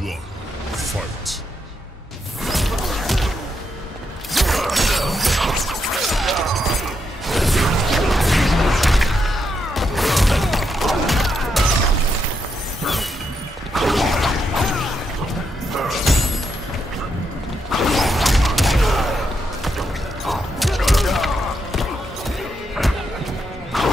One, fight.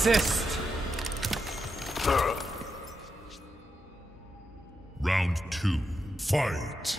Desist! Round two. Fight.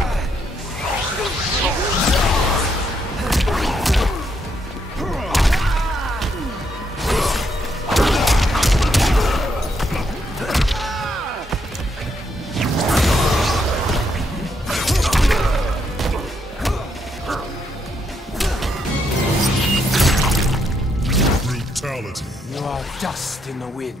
Dust in the wind.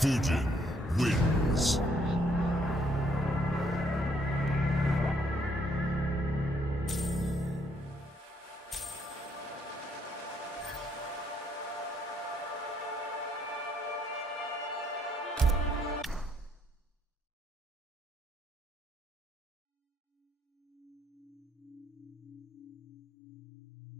Fujin wins.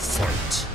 Fight.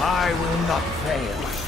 I will not fail.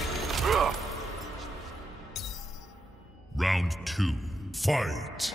Round two. Fight.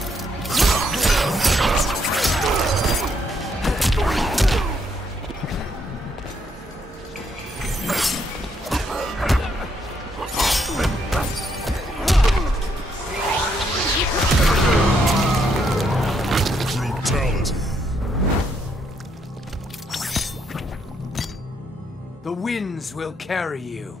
The winds will carry you.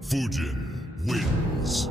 Fujin wins.